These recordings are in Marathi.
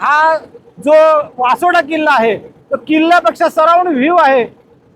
हा जो वासोडा किल्ला आहे तो किल्ल्यापेक्षा सराउंड व्ह्यू आहे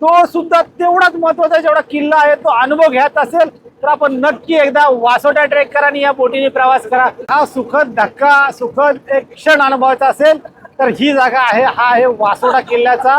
तो सुद्धा तेवढाच महत्त्वाचा आहे जेवढा किल्ला आहे तो अनुभव घ्यायचा असेल तर आपण नक्की एकदा वासोटा ट्रेक करा आणि या बोटीने प्रवास करा. हा सुखद धक्का सुखद एक क्षण अनुभवायचा असेल तर ही जागा आहे हा आहे वासोटा किल्ल्याचा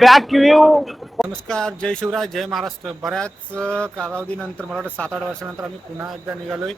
बॅक व्ह्यू नमस्कार जय शिवराज जय महाराष्ट्र. बऱ्याच कालावधीनंतर मला वाटतं सात आठ वर्षानंतर आम्ही पुन्हा एकदा निघालोय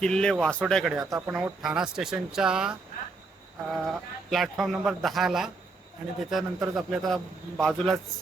किल्ले वासोड्याकडे. आता आपण आहोत ठाणा स्टेशनच्या प्लॅटफॉर्म नंबर दहाला आणि त्याच्यानंतरच आपल्या आता बाजूलाच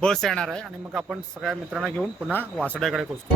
बस येणार आहे आणि मग आपण सगळ्या मित्रांना घेऊन पुन्हा वासोड्याकडे पोहोचतो.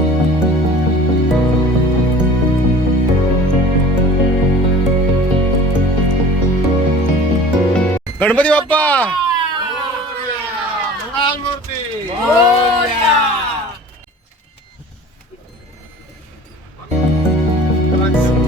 गणपती बाप्पा!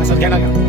असं घ्या ना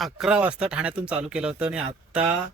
अकरा वाजता ठाण्यातून चालू केलं होतं आणि आता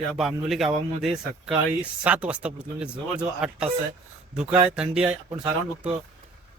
या बामनोली गावामध्ये सकाळी सात वाजता पोहोचलो. म्हणजे जवळजवळ आठ तास आहे. धुका आहे थंडी आहे. आपण साधारण बघतो.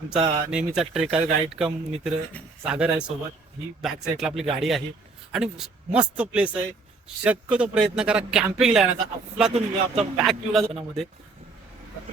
आमचा नेहमीचा ट्रेकर गाईड कम मित्र सागर आहे सोबत. ही बॅक साईडला आपली गाडी आहे. आणि मस्त प्लेस आहे. शक्यतो प्रयत्न करा कॅम्पिंगला येण्याचा. अफलातून आपला बॅक व्ह्यूला आपला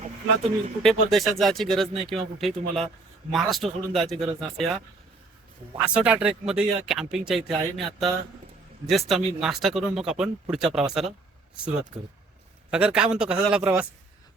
अफलातून कुठे परदेशात जायची गरज नाही किंवा कुठेही तुम्हाला महाराष्ट्र सोडून जायची गरज नसते. या वासोटा ट्रेकमध्ये या कॅम्पिंगच्या इथे आहे. आणि आता जस्ट आम्ही नाश्ता करून मग आपण पुढच्या प्रवासाला सुरुवात करू. सागर काय म्हणतो? कसा झाला प्रवास?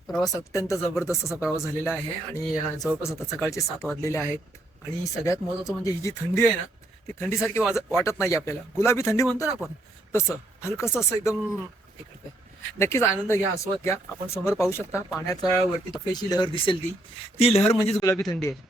प्रवास अत्यंत जबरदस्त असा प्रवास झालेला आहे. आणि जवळपास आता सकाळचे सात वाजलेले आहेत. आणि सगळ्यात महत्त्वाचं म्हणजे ही जी थंडी आहे ना ती थंडीसारखी वाज वाटत नाही आपल्याला. गुलाबी थंडी म्हणतो ना आपण तसं. हलकंसं असं एकदम हे करतंय नक्कीच आनंद घ्या आस्वाद घ्या. आपण समोर पाहू शकता पाण्याच्या वरती तफेची लहर दिसेल ती. ती लहर म्हणजेच गुलाबी थंडी आहे.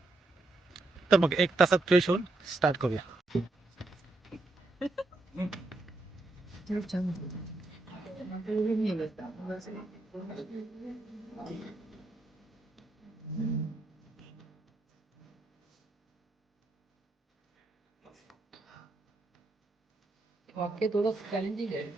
तर मग एक तासात फ्रेश होऊन स्टार्ट करूया. वाक्य थोडं चॅलेंजिंग आहे.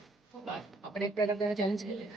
आपण एक प्रकार त्याला चॅलेंज केले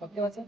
वाक्य वाचा.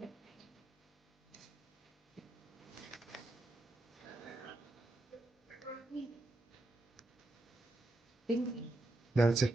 It.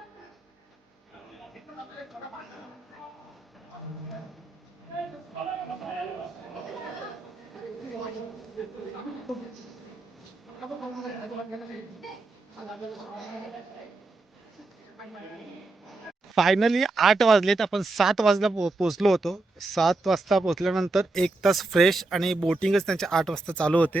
फायनली आठ वाजलेत. आपण सात वाजला पो पोचलो होतो. सात वाजता पोचल्यानंतर एक तास फ्रेश आणि बोटिंगच त्यांचे आठ वाजता चालू होते.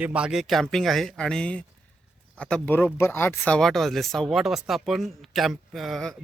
हे मागे कॅम्पिंग आहे आणि आता बरोबर आठ सव्वा आठ वाजले. सव्वा आठ वाजता आपण कॅम्प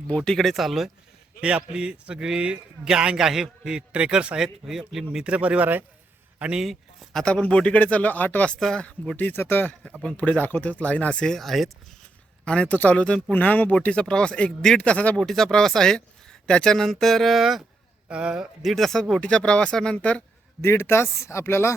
बोटीकडे चाललो आहे हे आपली सगळी गँग आहे. हे ट्रेकर्स आहेत. हे आपली मित्रपरिवार आहे. आणि आता आपण बोटीकडे चाललो आठ वाजता बोटीचं तर आपण पुढे दाखवतो लाईन असे आहेत. आणि तो चालू होतो. पुन्हा मग बोटीचा प्रवास एक दीड तासाचा बोटीचा प्रवास आहे. त्याच्यानंतर दीड तासात बोटीच्या प्रवासानंतर दीड तास आपल्याला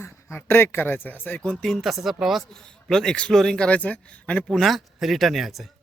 ट्रेक करायचा आहे असा एकूण तीन तासाचा प्रवास प्लस एक्सप्लोरिंग करायचं आहे आणि पुन्हा रिटर्न यायचं आहे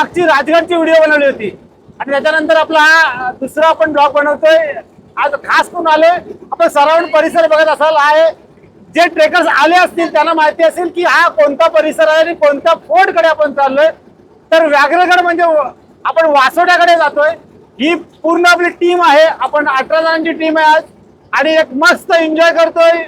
मागची राजगडची व्हिडिओ बनवली होती. आणि त्याच्यानंतर आपला हा दुसरा आपण ब्लॉग बनवतोय. आज खास करून आले आपण सराउंड परिसर बघत असाल आहे. जे ट्रेकर्स आले असतील त्यांना माहिती असेल की हा कोणता परिसर आहे आणि कोणत्या फोर्टकडे आपण चाललोय. तर व्याघ्रगड म्हणजे आपण वासोट्याकडे जातोय. ही पूर्ण आपली टीम आहे. आपण अठरा जणांची टीम आहे आज. आणि एक मस्त एन्जॉय करतोय.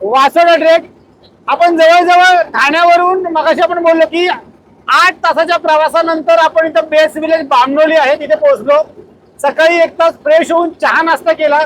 वासोडा ट्रेक आपण जवळजवळ ठाण्यावरून मगाशी आपण बोललो की आठ तासाच्या प्रवासानंतर आपण इथं बेस विलेज बामनोली आहे तिथे पोहोचलो. सकाळी एक तास फ्रेश होऊन चहा नाश्ता केला.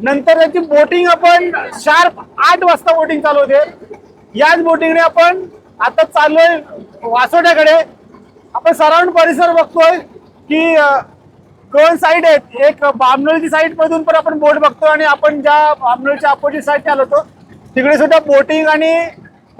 नंतर त्याची बोटिंग आपण शार्प आठ वाजता बोटिंग चालू होते. याच बोटिंगने आपण आता चाललोय वासोट्याकडे. आपण सराउंड परिसर बघतोय की अं, दोन साईड आहेत. एक बामनोळीची साईड मधून पण आपण बोट बघतो आणि आपण ज्या बामनोळीच्या अपोजिट साईड आलो होतो तिकडे सुद्धा बोटिंग आणि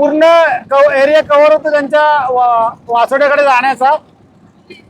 पूर्ण कव एरिया कव्हर होतो त्यांच्या वा- वासोड्याकडे जाण्याचा.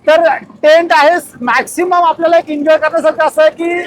तर टेंट आहे मॅक्सिमम आपल्याला एक एन्जॉय करण्यासारखं असं आहे की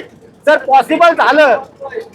जर पॉसिबल झालं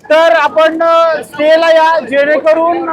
तर आपण स्टेला या. जेणेकरून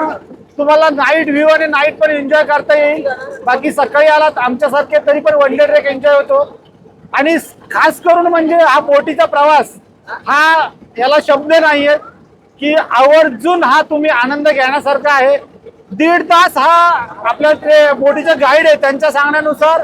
तुम्हाला नाईट व्ह्यू आणि नाईट पण एन्जॉय करता येईल. बाकी सकाळी आलात आमच्यासारखे तरी पण वन डे ट्रेक एन्जॉय होतो. आणि खास करून म्हणजे हा बोटीचा प्रवास हा याला शब्द नाही आहे की आवर्जून हा तुम्ही आनंद घेण्यासारखा आहे. दीड तास हा आपल्या ते बोटीचे गाईड आहे त्यांच्या सांगण्यानुसार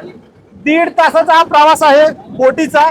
दीड तासाचा हा प्रवास आहे बोटीचा.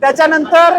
त्याच्यानंतर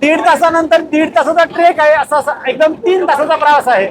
दीड तासानंतर दीड तासाचा ट्रेक आहे असा एकदम तीन तासाचा प्रवास आहे.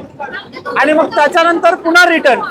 आणि मग त्याच्यानंतर पुन्हा रिटर्न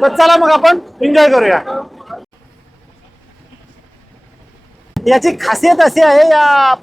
तर चला मग आपण एन्जॉय करूया. याची खासियत अशी आहे या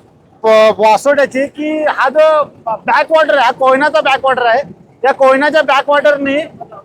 वासोट्याची की हा जो बॅकवॉटर आहे हा कोयनाचा बॅकवॉटर आहे या कोयनाच्या बॅकवॉटरनी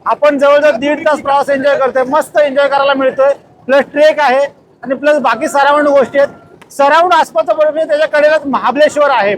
आपण जवळजवळ दीड तास प्रवास एन्जॉय करतोय. मस्त एन्जॉय करायला मिळतोय. प्लस ट्रेक आहे आणि प्लस बाकी सराउंड गोष्टी आहेत. सराउंड आसपासचं बरोबर म्हणजे त्याच्याकडेलाच महाबलेश्वर आहे.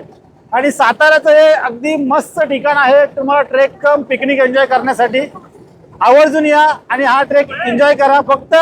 आणि साताऱ्याचं हे अगदी मस्त ठिकाण आहे तुम्हाला ट्रेक कम पिकनिक एन्जॉय करण्यासाठी. आवर्जून या आणि हा ट्रेक एन्जॉय करा. फक्त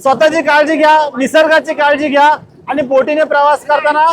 स्वतःची काळजी घ्या निसर्गाची काळजी घ्या आणि बोटीने प्रवास करताना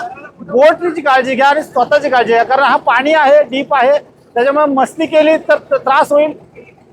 बोटची काळजी घ्या आणि स्वतःची काळजी घ्या. कारण हा पाणी आहे डीप आहे. त्याच्यामुळे मस्ती केली तर त्रास होईल.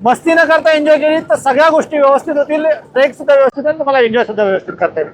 मस्ती न करता एन्जॉय केली तर सगळ्या गोष्टी व्यवस्थित होतील. ट्रेक सुद्धा व्यवस्थित होईल. तुम्हाला एन्जॉय सुद्धा व्यवस्थित करता येईल.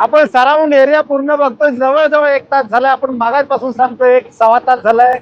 आपण सराउंड एरिया पूर्ण बघतोय. जवळजवळ एक तास झालाय. आपण मागासपासून सांगतोय एक सव्वा तास झालाय.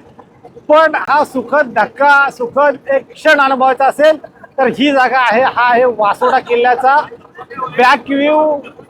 पण हा सुखद धक्का सुखद एक क्षण अनुभवायचा असेल तर ही जागा आहे. हा आहे वासोडा किल्ल्याचा बॅक व्ह्यू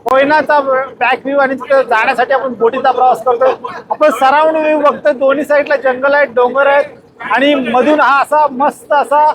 कोयनाचा बॅक व्ह्यू आणि तिथं जाण्यासाठी आपण बोटीचा प्रवास करतोय. आपण सराउंड व्ह्यू बघतोय. दोन्ही साईडला जंगल आहेत डोंगर आहेत आणि मधून हा असा मस्त असा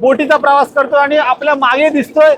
बोटीचा प्रवास करतोय आणि आपल्या मागे दिसतोय.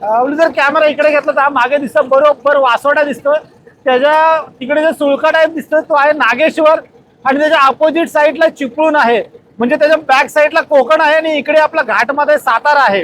म्हणजे जर कॅमेरा इकडे घेतला तर हा मागे दिसतो बरोबर वासोडा दिसतोय. त्याच्या तिकडे जो सुळका टाईप दिसतोय तो आहे नागेश्वर. आणि त्याच्या अपोजिट साईडला चिपळूण आहे. म्हणजे त्याच्या बॅक साईडला कोकण आहे आणि इकडे आपला घाटमध्ये सातारा आहे.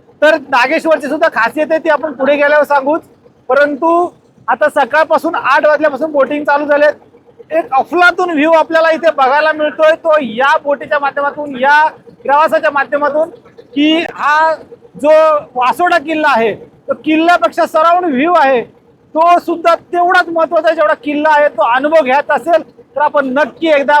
तर नागेश्वरची सुद्धा खासियत आहे ती आपण पुढे गेल्यावर सांगूच. परंतु आता सकाळपासून आठ वाजल्यापासून बोटिंग चालू झालेत एक अफलातून व्ह्यू आपल्याला इथे बघायला मिळतोय. तो या बोटीच्या माध्यमातून या प्रवासाच्या माध्यमातून की हा जो वासोडा किल्ला आहे तो किल्ल्यापेक्षा सराउंड व्ह्यू आहे. तो सुद्धा तेवढाच महत्त्वाचा आहे जेवढा किल्ला आहे तो अनुभव घ्यायचा असेल तर आपण नक्की एकदा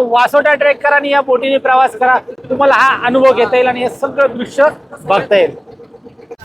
वासोटा ट्रेक करा आणि या बोटीने प्रवास करा. तुम्हाला हा अनुभव घेता येईल आणि हे सगळं दृश्य बघता येईल.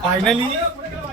फायनली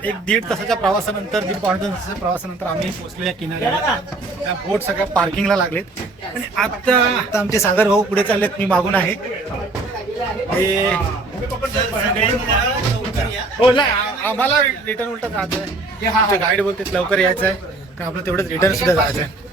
एक दीड तासाच्या प्रवासानंतर दीड पावणे दोन तासाच्या प्रवासानंतर आम्ही पोहोचलो या किनाऱ्याला. त्या बोट सगळ्या पार्किंगला लागलेत. आणि आता आता आमचे सागर भाऊ पुढे चाललेत मी मागून आहे. हे हो नाही आम्हाला रिटर्न उलट जायचं आहे गाईड बोलते लवकर यायचं आहे तर आपलं तेवढंच रिटर्न सुद्धा जायचं आहे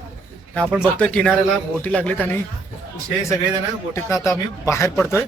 आपण बघतोय किनाऱ्याला बोटी लागलीत आणि हे सगळेजण बोटीतनं आता आम्ही बाहेर पडतोय.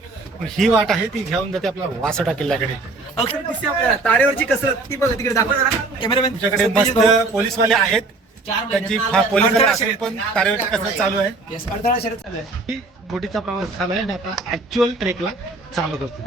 ही वाट आहे ती घेऊन जाते आपला वासोटा किल्ल्याकडे अक्षर दिसते आपल्याला. तारेवरची कसरत. ती बघा तिकडे दाखवा जरा. कॅमेरामॅन तुमच्याकडे मस्त पोलीसवाले आहेत. त्यांची असून पण तारेवरची कसरत चालू आहे. अडथळा शर्यत चालू आहे ही बोटीचा प्रवास झालाय आणि आता ऍक्च्युअल ट्रेकला चालू करतो.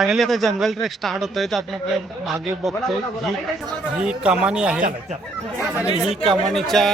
फायनली आता जंगल ट्रेक स्टार्ट होतोय तर आपण आपल्या मागे बघतोय. ही ही कमानी आहे. आणि ही कमानीच्या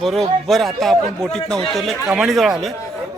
बरोबर आता आपण बोटीतनं उतरलो कमानीजवळ आलो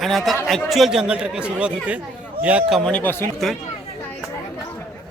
आणि आता ॲक्च्युअल जंगल ट्रेकला सुरुवात होते. या कमानीपासून तर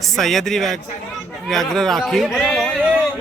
सह्याद्री व्याग व्याघ्र राखीव.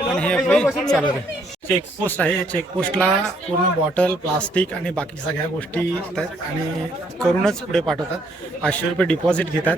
आणि हे आपले चालू आहे. चेकपोस्ट आहे. चेकपोस्टला पूर्ण बॉटल प्लास्टिक आणि बाकी सगळ्या गोष्टी येतात आणि करूनच पुढे पाठवतात. पाचशे रुपये डिपॉझिट घेतात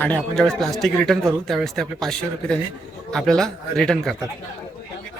आणि आपण ज्यावेळेस प्लास्टिक रिटर्न करू त्यावेळेस ते आपले पाचशे रुपये त्याने आपल्याला रिटर्न करतात.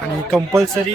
आणि कंपल्सरी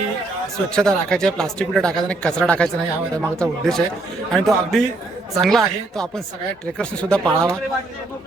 स्वच्छता राखायची आहे प्लास्टिक कुठे टाकायचं नाही कचरा टाकायचा नाही हा मागचा उद्देश आहे. आणि तो अगदी चांगला आहे तो आपण सगळ्या ट्रेकर्सने सुद्धा पाळावा.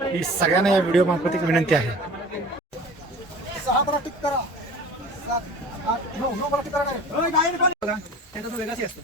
ही सगळ्यांना या व्हिडिओ मार्फत एक विनंती आहे. त्यांचा तो वेगळाच असतो.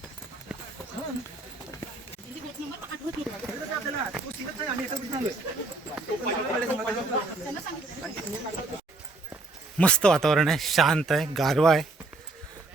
मस्त वातावरण आहे शांत आहे गारवा आहे.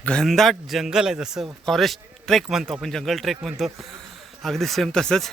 घनदाट जंगल आहे जसं फॉरेस्ट ट्रेक म्हणतो आपण जंगल ट्रेक म्हणतो. अगदी सेम तसंच.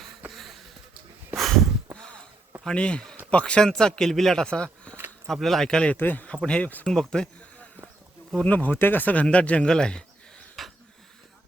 आणि पक्ष्यांचा किलबिलाट असा आपल्याला ऐकायला येतोय. आपण हे बघतोय. पूर्ण बहुतेक असं घनदाट जंगल आहे.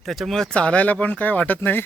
त्याच्यामुळे चालायला पण काय वाटत नाही.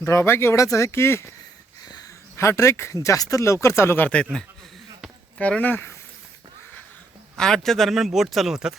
ड्रॉबॅक एवढाच आहे की हा ट्रेक जास्त लवकर चालू करता येत नाही. कारण आठच्या दरम्यान बोट चालू होतात.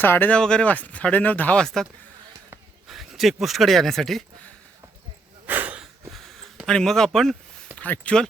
साडेदहा वगैरे वाज साडेनऊ दहा वाजतात. चेकपोस्टकडे येण्यासाठी. आणि मग आपण ॲक्च्युअल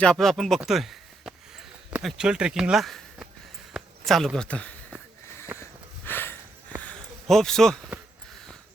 जे आपलं आपण बघतोय ॲक्च्युअल ट्रेकिंगला चालू करतो. होप सो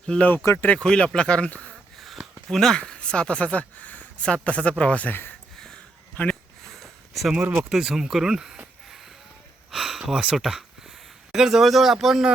लवकर ट्रेक होईल आपला कारण पुन्हा सात तासाचा सात तासाचा प्रवास आहे. आणि समोर बघतो झूम करून वासोटा. तर जवळजवळ आपण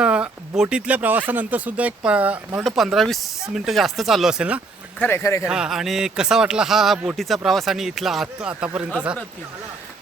बोटीतल्या प्रवासानंतर सुद्धा एक प मला वाटतं पंधरा वीस मिनटं जास्त चाललो असेल ना? खरे खरे खरे हा आणि कसा वाटला हा बोटीचा प्रवास आणि इथला आत आतापर्यंतचा?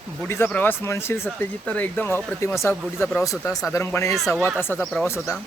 बुडीचा प्रवास म्हणशील सत्यजित तर एकदम अप्रतिम असा बुडीचा प्रवास होता. साधारणपणे सव्वा तासाचा प्रवास होता.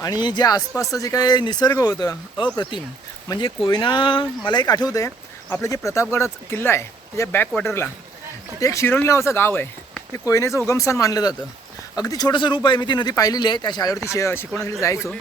आणि जे आसपासचं जे काही निसर्ग होतं अप्रतिम. म्हणजे कोयना मला एक आठवतं आहे आपलं जे प्रतापगड किल्ला आहे त्याच्या बॅकवॉटरला तिथे एक शिरोली नावाचं गाव आहे. ते कोयनेचं उगमस्थान मानलं जातं. अगदी छोटंसं रूप आहे मी ती नदी पाहिलेली आहे त्या शाळेवरती शे शिकवण्यासाठी जायचो.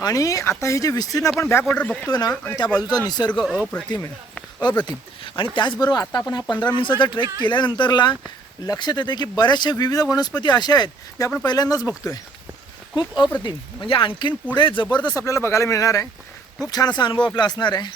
आणि आता हे जे विस्तीर्ण आपण बॅकवॉटर बघतोय ना आणि त्या बाजूचा निसर्ग अप्रतिम आहे. अप्रतिम. आणि त्याचबरोबर आता आपण हा पंधरा मिनिटाचा ट्रेक केल्यानंतरला लक्षात येते की बऱ्याचशा विविध वनस्पती अशा आहेत त्या आपण पहिल्यांदाच बघतोय. खूप अप्रतिम. म्हणजे आणखीन पुढे जबरदस्त आपल्याला बघायला मिळणार आहे. खूप छान असा अनुभव आपला असणार आहे.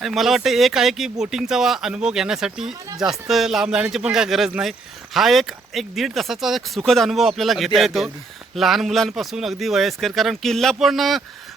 आणि मला वाटतं एक आहे की बोटिंगचा अनुभव घेण्यासाठी जास्त लांब जाण्याची पण काय गरज नाही. हा एक एक दीड तासाचा एक सुखद अनुभव आपल्याला घेता येतो. लहान मुलांपासून अगदी वयस्कर. कारण किल्ला पण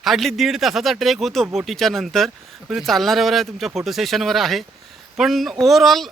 हार्डली दीड तासाचा ट्रेक होतो बोटीच्या नंतर. म्हणजे चालणाऱ्यावर आहे तुमच्या फोटो सेशनवर आहे. पण ओव्हरऑल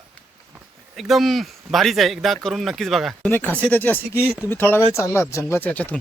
एकदम भारीच आहे. एकदा करून नक्कीच बघा. एक खासियत त्याची अशी की तुम्ही थोडा वेळ चाललात जंगलाच्या याच्यातून.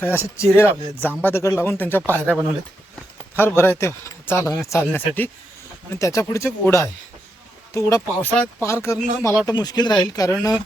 काय असे चिरे लावले जांबा दगड लावून त्यांच्या पायऱ्या बनवल्यात. फार बरं आहे ते चाल चालण्यासाठी. आणि त्याच्या पुढचे एक ओढा आहे. तो ओढा पावसाळ्यात पार करणं मला वाटतं मुश्किल राहील कारण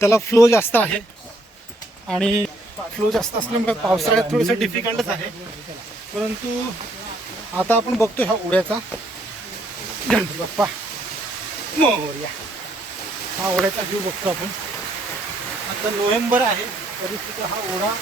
त्याला फ्लो जास्त आहे. आणि फ्लो जास्त असल्यामुळे पावसाळ्यात थोडंसं डिफिकल्टच आहे. परंतु आता आपण बघतो ह्या ओढ्याचा गणपती बाप्पा. मोर्या. हा ओढ्याचा व्ह्यू बघतो आपण. आता नोव्हेंबर आहे तरी सुद्धा हा ओढा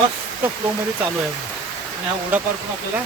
मस्त फ्लोमध्ये चालू आहे. आणि हा ओढा पार पण आपल्याला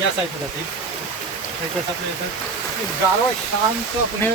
या साईडला जाते. आपल्या इथं गारवा शांत पुणे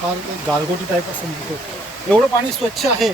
फार गारगोटी टाईप असं म्हणतो. एवढं पाणी स्वच्छ आहे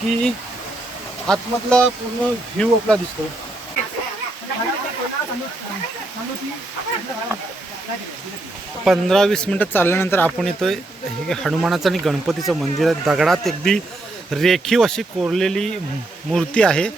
की आतमधला पूर्ण व्ह्यू आपला दिसतो. पंधरा वीस मिनटं चालल्यानंतर आपण येतोय हे हनुमानाचं आणि गणपतीचं मंदिर आहे. दगडात अगदी रेखीव अशी कोरलेली मूर्ती आहे.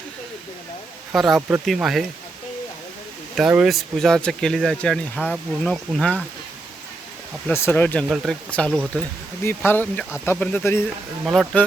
फार अप्रतिम आहे. त्यावेळेस पूजा अर्चा केली जायची आणि हा पूर्ण पुन्हा आपला सरळ जंगल ट्रेक चालू होतो आहे अगदी फार म्हणजे आतापर्यंत तरी मला वाटतं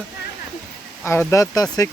अर्धा तास एक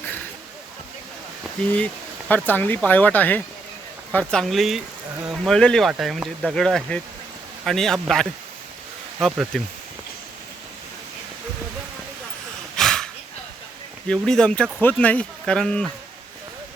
ही फार चांगली पायवाट आहे. फार चांगली मळलेली वाट आहे. म्हणजे दगड आहेत आणि हा अप्रतिम एवढी दमचक होत नाही कारण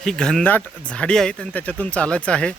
ही घनदाट झाडी आहेत आणि त्याच्यातून चालायचं आहे.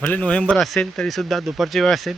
भले नोव्हेंबर असेल तरीसुद्धा दुपारची वेळ असेल.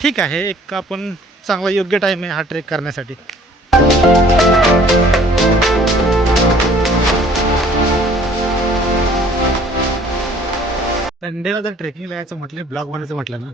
ठीक आहे एक आपण चांगला योग्य टाईम आहे हा ट्रेक करण्यासाठी. संडेला जर ट्रेकिंग यायचं म्हटलं ब्लॉग बनायचं म्हटलं ना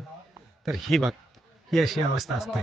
तर ही बाग ही अशी अवस्था असते.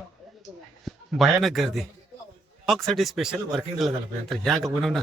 भयानक गर्दी. ब्लॉगसाठी स्पेशल वर्किंगला झालं पाहिजे तर ह्या बनवणं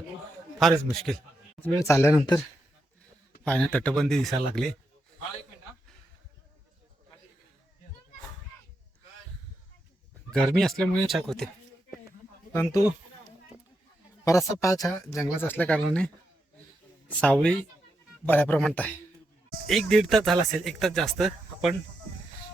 फारच मुश्किल. वेळ चालल्यानंतर पाण्या तटबंदी दिसायला लागली. गरमी असल्यामुळे छाक होते. परंतु बराचसा पाच हा जंगलाचा असल्या कारणाने सावळी बऱ्या प्रमाणात आहे. एक दीड तास झाला असेल एक तास जास्त. आपण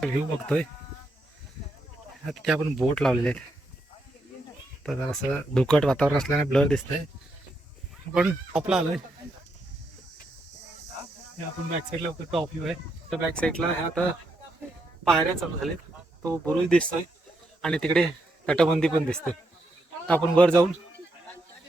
व्ह्यू बघतोय. तिथे आपण बोट लावलेले आहेत. तर असं धुकट वातावरण असल्याने ब्लर दिसतंय. आपण टॉपला आलोय. आपण बॅक साईडला टॉप व्ह्यू आहे. तर बॅक साईडला ह्या आता पायऱ्या चालू झाल्यात तो बुरुज दिसतोय आणि तिकडे तटबंदी पण दिसते तर आपण वर जाऊन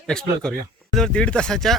एक्सप्लोर करूया. जर दीड तासाच्या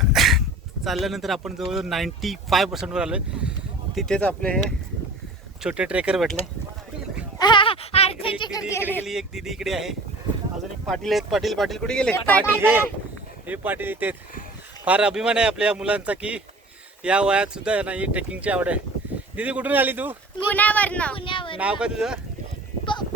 चालल्यानंतर आपण जवळ नाईन्टी फाय पर्सेंटवर आलो आहे तिथेच आपले हे छोटे ट्रेकर भेटले. इकडे एक दीदी इकडे गेली. एक दीदी इकडे आहे. अजून एक पाटील आहेत. पाटील पाटील कुठे गेले? पाटील हे हे पाटील इथे आहेत. फार अभिमान आहे आपल्या या मुलांचा की या वयात सुद्धा यांना ही ट्रेकिंगची आवड आहे. दीदी कुठून आली तू? पुण्यावरनं पुण्यावर नाव काय तुझं?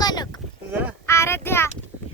कनक. तुझं? आराध्या.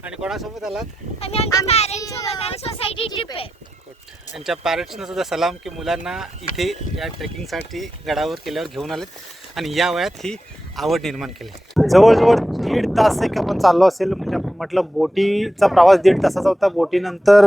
आणि कोणासोबत आलात? आम्ही आमच्या पॅरेंट्स सोबत आणि सोसायटी ट्रिप आहे. त्यांच्या पॅरेंट्सनं सुद्धा सलाम की मुलांना इथे या ट्रेकिंगसाठी गडावर केल्यावर घेऊन आलेत आणि या वयात ही आवड निर्माण केली. जवळजवळ दीड तास एक आपण चाललो असेल म्हणजे आपण म्हटलं बोटीचा प्रवास दीड तासाचा होता. बोटीनंतर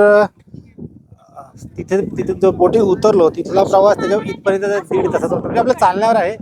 तिथे तिथे जो बोटी उतरलो तिथला प्रवास त्याच्या इथपर्यंत दीड तासाचा होता. म्हणजे आपलं चालण्यावर आहे.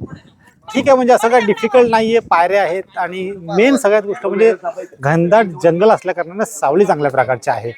ठीक आहे म्हणजे असं काय डिफिकल्ट नाही आहे पायऱ्या आहेत आणि मेन सगळ्यात गोष्ट म्हणजे घनदाट जंगल असल्याकारणानं सावली चांगल्या प्रकारच्या आहे.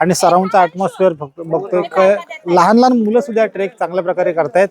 आणि सराउंडचा ॲटमॉस्फिअर फक्त बघतोय. क- लहान लहान मुलं सुद्धा ट्रेक चांगल्या प्रकारे करतायत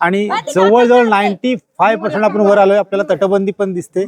आणि जवळजवळ नाईन्टी फाय पर्सेंट आपण वर आलोय. आपल्याला तटबंदी पण दिसते.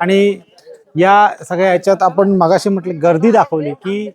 आणि या सगळ्या याच्यात आपण मगाशी म्हटलं गर्दी दाखवली की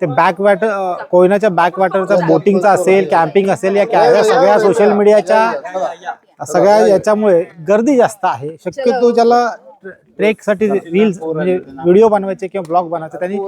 ते बॅक वॅटर कोयनाच्या बॅक वॅटरचा बोटिंगचा असेल कॅम्पिंग असेल या क्या- या सगळ्या सोशल मीडियाच्या सगळ्या याच्यामुळे गर्दी जास्त आहे. शक्यतो ज्याला ट्रेकसाठी रील्स म्हणजे व्हिडिओ बनवायचे किंवा ब्लॉग बनवायचे त्यांनी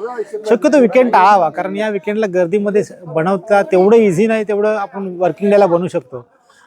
शक्यतो विकेंड टाळावा. कारण या विकेंडला गर्दीमध्ये बनवता तेवढं इझी नाही तेवढं आपण वर्किंग डेला बनवू शकतो.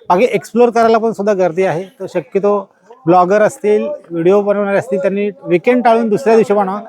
बाकी एक्सप्लोर करायला पण सुद्धा गर्दी आहे. तर शक्यतो ब्लॉगर असतील व्हिडिओ बनवणारे असतील त्यांनी विकेंड टाळून दुसऱ्या दिवशी बनवा.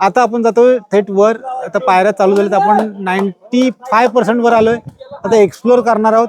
आता आपण जातो थेट वर. आता पायऱ्या चालू झाल्यात. आपण नाईन्टी फाय पर्सेंट वर आहे आता एक्सप्लोर करणार आहोत.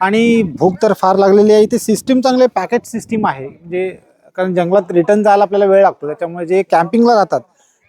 आणि भूक तर फार लागलेली आहे. इथे सिस्टीम चांगले पॅकेज सिस्टीम आहे. जे कारण जंगलात रिटर्न जायला आपल्याला वेळ लागतो. त्याच्यामुळे जे कॅम्पिंगला जातात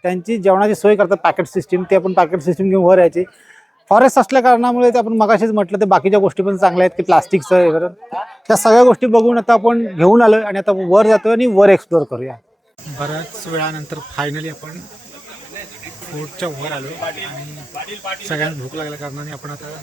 त्यांची जेवणाची सोय करतात पॅकेट सिस्टीम ते आपण पॅकेट सिस्टीम घेऊन वर यायची. फॉरेस्ट असल्या कारणामुळे ते आपण मगाशीच म्हटलं ते बाकीच्या गोष्टी पण चांगल्या आहेत की प्लास्टिकचं वगैरे. त्या सगळ्या गोष्टी बघून आता आपण घेऊन आलो आणि आता वर जातो आणि वर एक्सप्लोअर करूया. बऱ्याच वेळानंतर फायनली आपण फोर्टच्या वर आलो आणि सगळ्यांना भूक लागल्या कारणाने आपण आता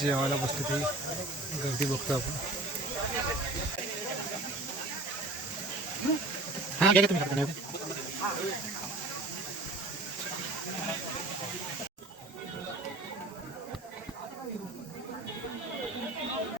जेवायला बसतो ती गर्दी बघतो आपण. हां घ्या तुम्ही हाताने?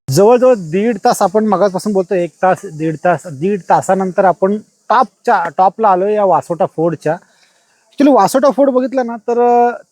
जवळजवळ दीड तास आपण मगापासून बोलतो एक तास दीड तास दीड तासानंतर आपण टॉपच्या टॉपला आलो या वासोटा फोर्टच्या ॲक्च्युली वासोटा फोर्ट बघितलं ना तर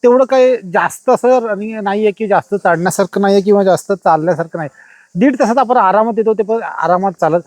तेवढं काही जास्त सर आणि नाही आहे की जास्त चढण्यासारखं नाही आहे किंवा जास्त चालण्यासारखं नाही. दीड तासात आपण आरामात येतो ते पण आरामात चालत.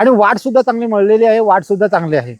आणि वाढ सुद्धा चांगली मळलेली आहे वाढ सुद्धा चांगली आहे.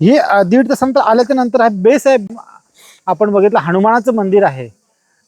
हे दीड तासानंतर आल्याच्यानंतर हा बेस आहे. आपण बघितलं हनुमानाचं मंदिर आहे.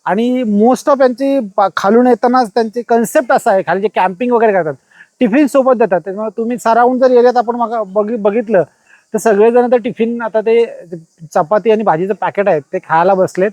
आणि मोस्ट ऑफ यांची पा- खालून येतानाच त्यांचे कन्सेप्ट असा आहे. खाली जे कॅम्पिंग वगैरे करतात टिफिन सोबत देतात. त्यामुळे तुम्ही सराउंड जर एरियात आपण मग बघि बघितलं तर सगळेजण तर टिफिन आता ते चपाती आणि भाजीचं पॅकेट आहेत ते खायला बसलेत.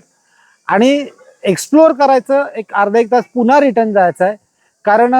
आणि एक्सप्लोअर करायचं एक अर्धा एक तास पुन्हा रिटर्न जायचं आहे. कारण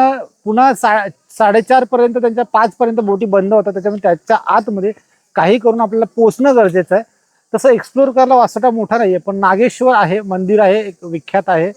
पुन्हा सा साडेचार पर्यंत त्यांच्या पाच पर्यंत बोटी बंद होतात. त्याच्यामुळे त्याच्या आतमध्ये काही करून आपल्याला पोचणं गरजेचं आहे. तसं एक्सप्लोर करायला वासोटा मोठा नाही आहे पण नागेश्वर आहे मंदिर आहे एक विख्यात आहे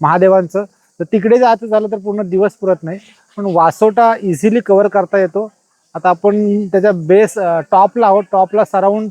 महादेवांचं. तर तिकडे जायचं झालं तर पूर्ण दिवस पुरत नाही. पण वासोटा इझिली कवर करता येतो. आता आपण त्याच्या बेस टॉपला आहोत. टॉपला सराउंड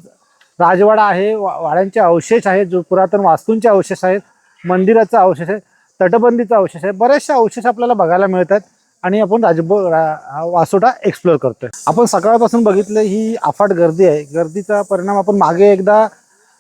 राजवाडा आहे वा- वाड्यांचे अवशेष आहेत जो पुरातन वास्तूंचे अवशेष आहेत मंदिराचा अवशेष आहे तटबंदीचा अवशेष आहे. बरेचसे अवशेष आपल्याला बघायला मिळतात आणि आपण राजब रा- वासोटा एक्सप्लोअर करतोय. आपण सकाळपासून बघितलं ही अफाट गर्दी आहे. गर्दीचा परिणाम आपण मागे एकदा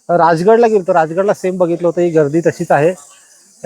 राजगडला गेलो होतो. राजगडला सेम बघितलं होतं. ही गर्दी तशीच आहे.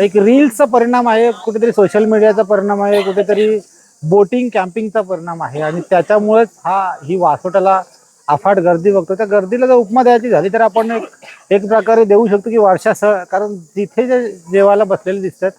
एक रील्सचा परिणाम आहे कुठेतरी सोशल मीडियाचा परिणाम आहे कुठेतरी बोटिंग कॅम्पिंगचा परिणाम आहे. आणि त्याच्यामुळेच हा ही वासोटाला अफाट गर्दी बघतो. त्या गर्दीला जर उपमा द्यायची झाली तर आपण एक एक प्रकारे देऊ शकतो की वर्षा सहल कारण तिथे जे जेवायला बसलेले दिसतात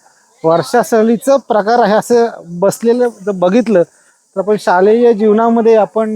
वर्षा सहलीचं प्रकार आहे असं बसलेलं जर बघितलं तर आपण शालेय जीवनामध्ये आपण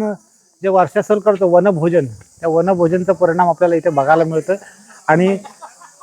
जे वर्षा सहल करतो वनभोजन त्या वनभोजनचा परिणाम आपल्याला इथे बघायला मिळतं. आणि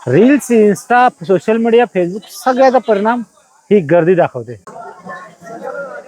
reels insta social media Facebook सगळ्याचा परिणाम ही गर्दी दाखवते.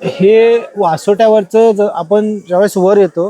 हे वासोट्यावरचं जर आपण ज्यावेळेस वर येतो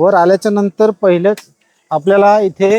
वर आल्याच्यानंतर पहिलंच आपल्याला इथे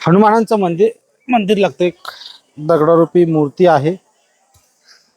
हनुमानांचं मंदिर मंदिर लागतं. एक दगडारूपी मूर्ती आहे.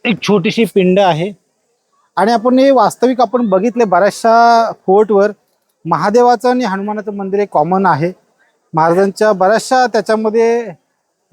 एक छोटीशी पिंड आहे. आणि आपण हे वास्तविक आपण बघितले बऱ्याचशा फोर्टवर महादेवाचं आणि हनुमानाचं मंदिर एक कॉमन आहे. महाराजांच्या बऱ्याचशा त्याच्यामध्ये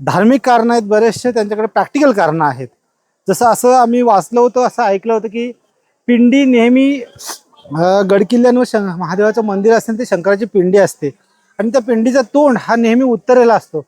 धार्मिक कारणं आहेत बरेचसे त्यांच्याकडे प्रॅक्टिकल कारणं आहेत. जसं असं आम्ही वाचलं होतं असं ऐकलं होतं की पिंडी नेहमी गडकिल्ल्यांवर शं महादेवाचं मंदिर असते ते शंकराची पिंडी असते. आणि त्या पिंडीचा तोंड हा नेहमी उत्तरेला असतो.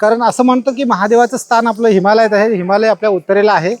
कारण असं म्हणतो की महादेवाचं स्थान आपलं हिमालयात आहे हिमालय आपल्या उत्तरेला आहे.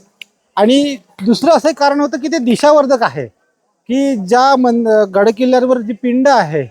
आणि दुसरं असं एक कारण होतं की ते दिशावर्धक आहे. की ज्या मन गडकिल्ल्यांवर जी पिंड आहे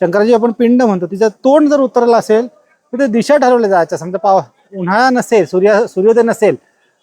शंकराची आपण पिंड म्हणतो तिचं तोंड जर उतरलं असेल तर ते दिशा ठरवल्या जायच्या समजा पाव उन्हाळा नसेल सूर्य सूर्योदय नसेल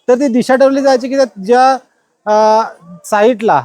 तर ती दिशा ठरवली जायची की त्या ज्या साईटला साईडला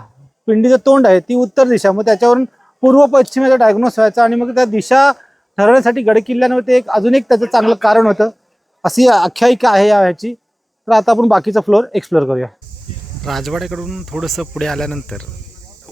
पिंडीचं तोंड आहे ती उत्तर दिशा. मग त्याच्यावरून पूर्व पश्चिमेचा डायग्नोस व्हायचा आणि मग त्या दिशा ठरवण्यासाठी गडकिल्ल्यांवर ते एक अजून एक त्याचं चांगलं कारण होतं. अशी आख्यायिका आहे या ह्याची. तर आता आपण बाकीचा फ्लोअर एक्सप्लोअर करूया. राजवाड्याकडून थोडंसं पुढे आल्यानंतर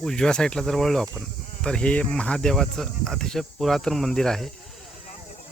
उजव्या साईडला जर वळलो आपण तर हे महादेवाचं अतिशय पुरातन मंदिर आहे.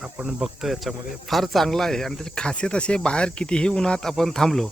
आपण बघतो याच्यामध्ये. फार चांगलं आहे आणि त्याची खासियत अशी आहे बाहेर कितीही उन्हात आपण थांबलो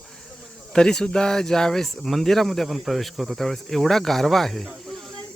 तरीसुद्धा ज्यावेळेस मंदिरामध्ये आपण प्रवेश करतो त्यावेळेस एवढा गारवा आहे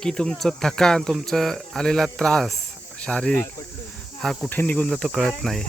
की तुमचं थकान तुमचं आलेला त्रास शारीरिक हा कुठे निघून जातो कळत नाही.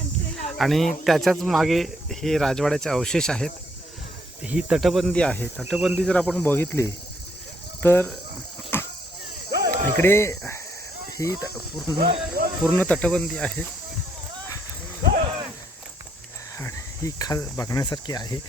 आणि त्याच्याच मागे हे राजवाड्याचे अवशेष आहेत. ही तटबंदी आहे. तटबंदी जर आपण बघितली तर इकडे ही त- पूर्ण पूर्ण तटबंदी आहे. आणि ही खा बघण्यासारखी आहे.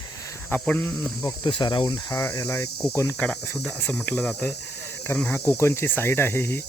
आपण बघतो सराऊंड हा याला एक कोकण कडासुद्धा असं म्हटलं जातं. कारण हा कोकणची साईड आहे ही.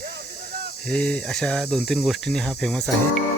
हे अशा दोन तीन गोष्टींनी हा फेमस आहे.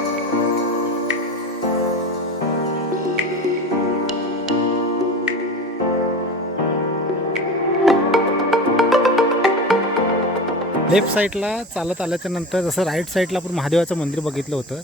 लेफ्ट साईडला चालत आल्याच्यानंतर जसं राईट साईडला आपण महादेवाचं मंदिर बघितलं होतं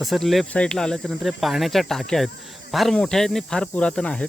तसं लेफ्ट साईडला आल्याच्यानंतर पाण्याच्या टाक्या आहेत. फार मोठ्या आहेत आणि फार पुरातन आहेत.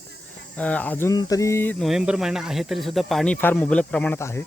अजून तरी नोव्हेंबर महिना आहे तरीसुद्धा पाणी फार मुबलक प्रमाणात आहे.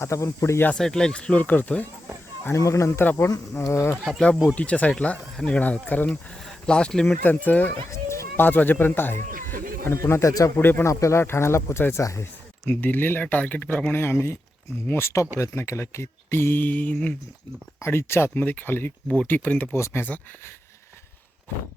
आता आपण पुढे या साईडला एक्सप्लोअर करतो आहे आणि मग नंतर आपण आपल्या बोटीच्या साईडला निघणार आहोत. कारण लास्ट लिमिट त्यांचं पाच वाजेपर्यंत आहे. आणि पुन्हा त्याच्या पुढे पण आपल्याला ठाण्याला पोचायचं आहे. दिलेल्या टार्गेटप्रमाणे आम्ही मोस्ट ऑफ प्रयत्न केला की तीन अडीचच्या आतमध्ये खाली बोटीपर्यंत पोहोचण्याचा.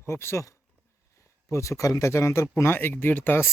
होप सो पोचू कारण त्याच्यानंतर पुन्हा एक दीड तास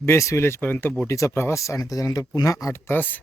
बेस विलेजपर्यंत बोटीचा प्रवास आणि त्याच्यानंतर पुन्हा आठ तास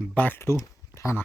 बॅक टू ठाणा.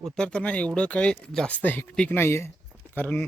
उतरताना एवढं काही जास्त हेक्टिक नाही आहे कारण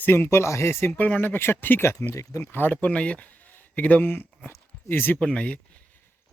सिंपल आहे. सिंपल म्हणण्यापेक्षा ठीक आहे. म्हणजे एकदम हार्ड पण नाही आहे एकदम इझी पण नाही आहे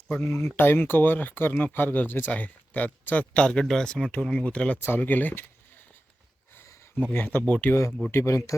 पण टाईम कवर करणं फार गरजेचं आहे. त्याचा टार्गेट डोळ्यासमोर ठेवून आम्ही उतरायला चालू केलं आहे मग हे आता बोटीवर बोटीपर्यंत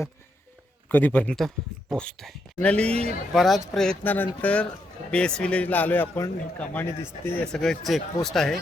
कधीपर्यंत पोचतोय. आहे फायनली बराच प्रयत्नानंतर बेस विलेजला आलो आहे आपण. कमानी दिसते हे सगळं चेकपोस्ट आहे.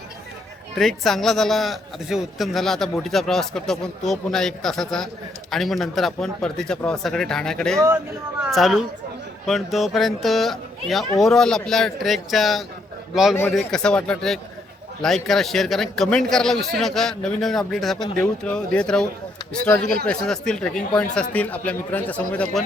ट्रेक चांगला झाला अतिशय उत्तम झाला. आता बोटीचा प्रवास करतो आपण तो पुन्हा एक तासाचा. आणि मग नंतर आपण परतीच्या प्रवासाकडे ठाण्याकडे चालू. पण तोपर्यंत या ओव्हरऑल आपल्या ट्रेकच्या ब्लॉगमध्ये कसं वाटला ट्रेक लाईक करा शेअर करा कमेंट करायला विसरू नका. नवीन नवीन अपडेट्स आपण देऊत राहू देत राहू. हिस्टॉलॉजिकल प्लेसेस असतील ट्रेकिंग पॉईंट्स असतील आपल्या मित्रांच्या समोर आपण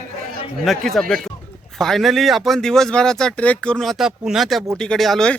नक्कीच अपडेट करू. फायनली आपण दिवसभराचा ट्रेक करून आता पुन्हा त्या बोटीकडे आलो आहे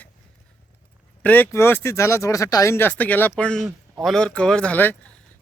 ट्रेक व्यवस्थित झाला थोडासा टाईम जास्त गेला पण ऑल ओव्हर कवर झालं आहे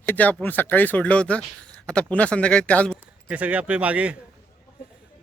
हे जे आपण सकाळी सोडलं होतं आता पुन्हा संध्याकाळी त्याच हे सगळे आपले मागे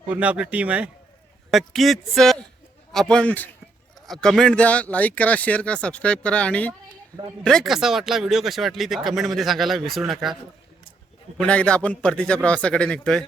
पूर्ण आपली टीम आहे. नक्कीच आपण कमेंट द्या लाईक करा शेअर करा सबस्क्राईब करा आणि ट्रेक कसा वाटला व्हिडिओ कशी वाटली ते कमेंटमध्ये सांगायला विसरू नका. पुन्हा एकदा आपण परतीच्या प्रवासाकडे निघतोय.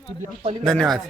धन्यवाद.